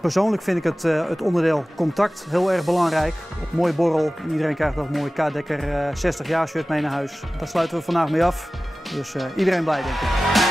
persoonlijk vind ik het, eh, het onderdeel contact heel erg belangrijk. Op mooi borrel. Iedereen krijgt dat mooie mooi K-Dekker eh, 60 jaar shirt mee naar huis. Daar sluiten we vandaag mee af. Dus eh, iedereen blij denk ik.